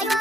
ท่านผ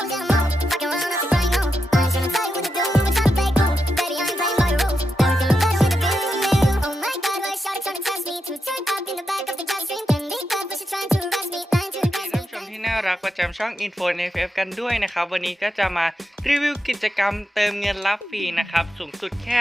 ู้ชมที่น่ารักประจำช่อง Info NFF กันด้วยนะครับ วันนี้ก็จะมารีวิวกิจกรรมเติมเงินรับฟรีนะครับ สูงสุดแค่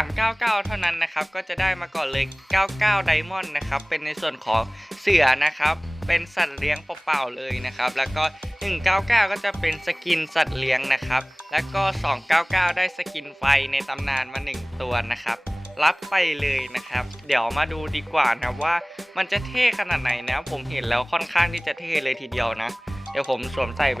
399 เท่านั้นนะครับ ก็จะได้มาก่อนเลย 99 ไดมอนด์นะครับ เป็นในส่วนของเสือนะครับ เป็นสัตว์เลี้ยงเปล่าๆเลยนะครับ แล้วก็ 199 ก็จะเป็นสกินสัตว์เลี้ยงนะครับ แล้วก็ 299 ได้สกินไฟในตำนานมา 1 ตัวนะครับ รับไปเลยนะครับ เดี๋ยวมาดูดีกว่านะว่า มันจะเท่ขนาดไหนนะ ผมเห็นแล้วค่อนข้างที่จะเท่เลยทีเดียวนะเดี๋ยวผมสวมใส่ไป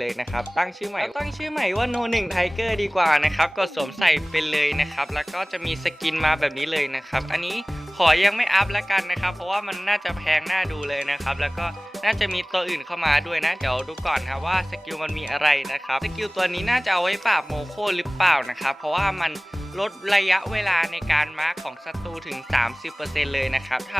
เลยนะครับ ตั้งชื่อใหม่ตั้งชื่อใหม่ว่า no 1 tiger ดีกว่านะครับ ก็สวมใส่ไปเลยนะครับ แล้วก็จะมีสกินมาแบบนี้เลยนะครับ อันนี้ ขอยังไม่อัพแล้วกันนะครับ เพราะว่ามันน่าจะแพงน่าดูเลยนะครับ แล้วก็น่าจะมีตัวอื่นเข้ามาด้วยนะ เดี๋ยวดูก่อนครับว่าสกิลมันมีอะไรนะครับ สกิลตัวนี้น่าจะเอาไว้ปราบโมโคหรือเปล่านะครับ เพราะว่ามันลดระยะเวลาในการมาร์กของศัตรูถึง 30%เลยนะครับ ถ้า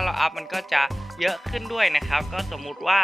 เราอัพมันก็จะเยอะขึ้นด้วยนะครับ ก็สมมุติว่า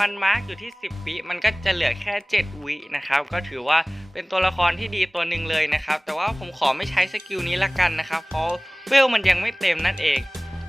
มันมาร์กอยู่ที่ 10 วิมันก็จะเหลือแค่ 7 วินะครับ ก็ถือว่าเป็นตัวละครที่ดีตัวหนึ่งเลยนะครับ แต่ว่าผมขอไม่ใช้สกิลนี้ละกันนะครับ เพราะเวลมันยังไม่เต็มนั่นเอง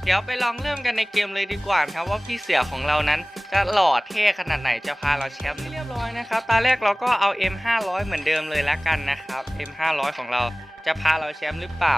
เดี๋ยวไปลองเริ่มกันในเกมเลยดีกว่านะครับว่าพี่เสือของเรานั้นจะหล่อเท่ขนาดไหนจะพาเราแชมป์เรียบร้อยนะครับตาแรกเราก็เอา M500 เหมือนเดิมเลยละกันนะครับ M500 ของเราจะพาเราแชมป์หรือเปล่า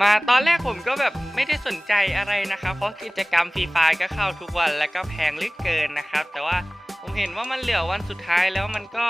มาตอนแรกผมก็แบบไม่ได้สนใจอะไรนะครับ เพราะกิจกรรมฟรีไฟก็เข้าทุกวันแล้วก็แพงลือเกินนะครับ แต่ว่าผมเห็นว่ามันเหลือวันสุดท้ายแล้วมันก็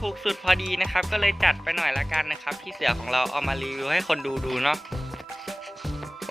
ถูกสุดพอดีนะครับ ก็เลยจัดไปหน่อยละกันนะครับพี่เสือของเราเอามารีวิวให้คนดูดูเนาะ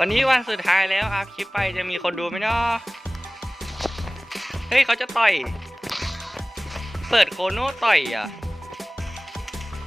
วันนี้วันสุดท้ายแล้วอัพคลิปไปจะมีคนดูไหมเนาะเฮ้ยเขาจะต่อย เปิดโคโน่ต่อยอะ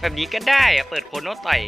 แบบนี้ก็ได้อะ เปิดโคโน่ต่อย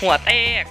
หัวแตก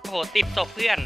โอ้โห ติดศพเพื่อน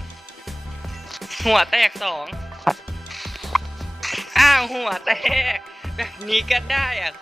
หัวแตกสอง อ้าวหัวแตก แบบนี้ก็ได้อะ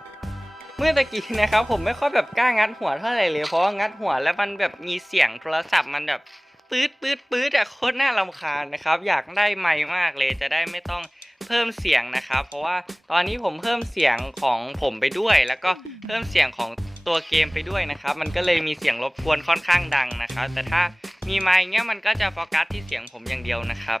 เมื่อตะกี้นะครับผมไม่ค่อยแบบกล้างัดหัวเท่าไหร่เลยเพราะว่างัดหัวแล้วมันแบบมีเสียงโทรศัพท์มันแบบ ปื๊ดปื๊ดปื๊ดอะโคตรน่ารำคาญนะครับ อยากได้ไมค์มากเลยจะได้ไม่ต้องเพิ่มเสียงนะครับ เพราะว่าตอนนี้ผมเพิ่มเสียงของผมไปด้วย แล้วก็เพิ่มเสียงของตัวเกมไปด้วยนะครับ มันก็เลยมีเสียงรบกวนค่อนข้างดังนะครับ แต่ถ้ามีไมค์เงี้ยมันก็จะโฟกัสที่เสียงผมอย่างเดียวนะครับ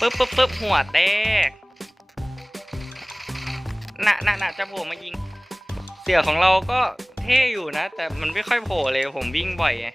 ปึ๊บปึ๊บปึ๊บหัวแตกน่ะน่ะน่ะจะโผล่มายิง เสียของเราก็เท่อยู่นะ แต่มันไม่ค่อยโผล่เลยผมวิ่งบ่อยไง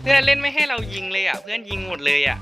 เพื่อนเล่นไม่ให้เรายิงเลยอะ เพื่อนยิงหมดเลยอะ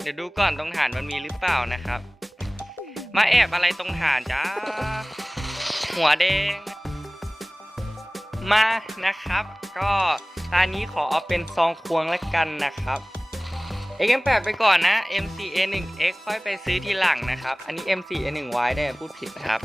เดี๋ยวดูก่อนตรงฐานมันมีหรือเปล่านะครับ มาแอบอะไรตรงฐานจ้า หัวแดง มานะครับ ก็ตานี้ขอเอาเป็นซองควงแล้วกันนะครับ XM8 ไปก่อนนะ MCA1X ค่อยไปซื้อทีหลังนะครับ อันนี้ MCA1Y ได้พูดผิดนะครับ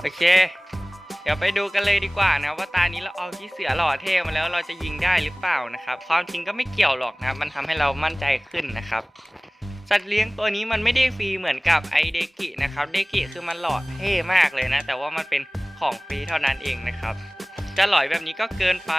โอเค เดี๋ยวไปดูกันเลยดีกว่านะว่าตานี้เราเอาที่เสือหล่อเท่มาแล้วเราจะยิงได้หรือเปล่านะครับความจริงก็ไม่เกี่ยวหรอกนะมันทำให้เรามั่นใจขึ้นนะครับสัตว์เลี้ยงตัวนี้มันไม่ได้ฟรีเหมือนกับไอเดกินะครับเดกิคือมันหล่อเท่มากเลยนะ แต่ว่ามันเป็นของฟรีเท่านั้นเองนะครับ จะหล่อยแบบนี้ก็เกินไป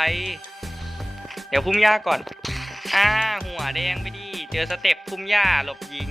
เดี๋ยวพุ่มหญ้าก่อนอ่าหัวแดงไปดิเจอสเต็ปพุ่มหญ้าหลบยิง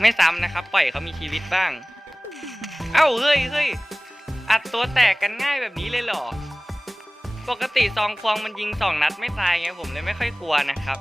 ไม่ซ้ำนะครับ ปล่อยเขามีชีวิตบ้าง เอ้าเฮ้ยเฮ้ยอัดตัวแตกกันง่ายแบบนี้เลยเหรอ ปกติซองควงมันยิงสองนัดไม่ตายไงผมเลยไม่ค่อยกลัวนะครับ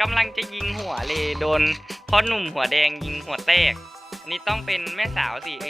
กำลังจะยิงหัวเลยโดนพ่อหนุ่มหัวแดงยิงหัวแตก อันนี้ต้องเป็นแม่สาวสิเอ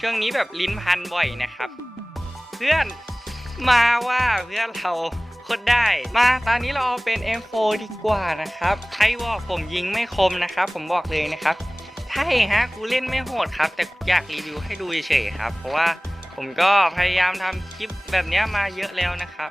ช่วงนี้แบบลิ้นพันบ่อยนะครับ เพื่อนมาว่าเพื่อนเราโคตรได้ มาตอนนี้เราเอาเป็น M4 ดีกว่านะครับ ใครบอกผมยิงไม่คมนะครับ ผมบอกเลยนะครับ ใช่ฮะ กูเล่นไม่โหดครับ แต่อยากรีวิวให้ดูเฉยๆครับ เพราะว่าผมก็พยายามทำคลิปแบบนี้มาเยอะแล้วนะครับ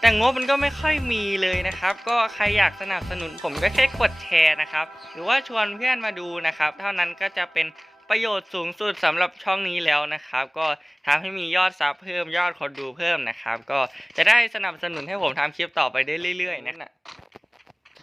แต่งบมันก็ไม่ค่อยมีเลยนะครับ ก็ใครอยากสนับสนุนผมก็แค่กดแชร์นะครับ หรือว่าชวนเพื่อนมาดูนะครับ เท่านั้นก็จะเป็นประโยชน์สูงสุดสำหรับช่องนี้แล้วนะครับ ก็ทำให้มียอดซับเพิ่มยอดคนดูเพิ่มนะครับ ก็จะได้สนับสนุนให้ผมทำคลิปต่อไปได้เรื่อยๆนั่นน่ะ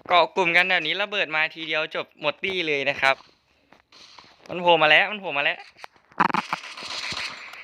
เกาะกลุ่มกันแบบนี้ระเบิดมาทีเดียวจบหมดตี้เลยนะครับ มันโผล่มาแล้วมันโผล่มาแล้ว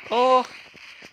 โอ้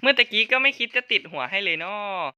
เมื่อตะกี้ก็ไม่คิดจะติดหัวให้เลยนาะ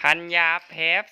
พันยาเพฟ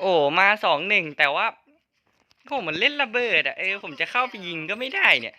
โอ้มาสองหนึ่งแต่ว่า โหมันเล่นระเบิดอะเออผมจะเข้าไปยิงก็ไม่ได้เนี่ย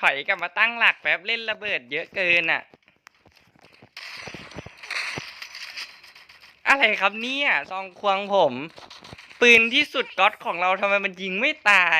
ถอยกลับมาตั้งหลักแป๊บเล่นระเบิดเยอะเกินอะอะไรครับเนี่ยซองควงผม ปืนที่สุดก๊อตของเราทำไมมันยิงไม่ตาย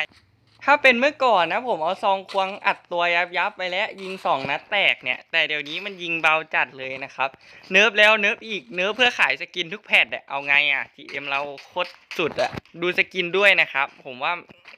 ถ้าเป็นเมื่อก่อนนะผมเอาซองควงอัดตัวยับยับไปแล้วยิงสองนัดแตกเนี่ย แต่เดี๋ยวนี้มันยิงเบาจัดเลยนะครับ เนิร์ฟแล้วเนิร์ฟอีกเนิร์ฟเพื่อขายสกินทุกแพทอะเอาไงอะ GM เอ็มเราโคตรสุดอะดูสกินด้วยนะครับ ผมว่า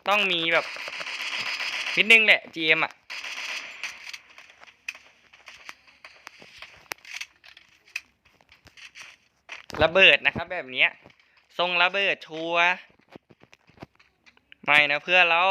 ต้องมีแบบนิดนึงแหละ GM อะระเบิดนะครับแบบนี้ทรงระเบิดชัวร์ ไม่นะเพื่อนเรา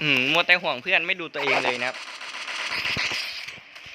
อืมมัวแต่ห่วงเพื่อนไม่ดูตัวเองเลยนะครับ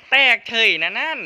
แตกเฉยนะนั่น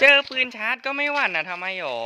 เจอปืนชาร์จก็ไม่หวั่นนะทำไมหรอ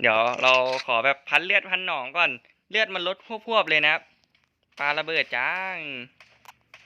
เดี๋ยวเราขอแบบพันเลือดพันหนองก่อน เลือดมันลดพวบๆเลยนะครับปาระเบิดจ้าง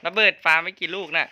ระเบิดฟาไม่กี่ลูกน่ะ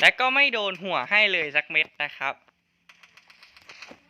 และก็ไม่โดนหัวให้เลยสักเม็ดนะครับ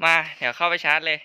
มา เดี๋ยวเข้าไปชาร์จเลย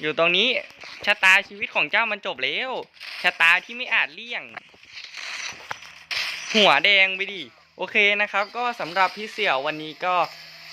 อยู่ตรงนี้ชะตาชีวิตของเจ้ามันจบแล้ว ชะตาที่ไม่อาจเลี่ยง หัวแดงไปดิโอเคนะครับ ก็สำหรับพี่เสี่ยววันนี้ก็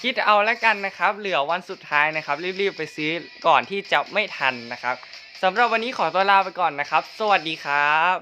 คิดเอาแล้วกันนะครับ เหลือวันสุดท้ายนะครับ รีบๆไปซื้อก่อนที่จะไม่ทันนะครับสำหรับวันนี้ขอตัวลาไปก่อนนะครับ สวัสดีครับ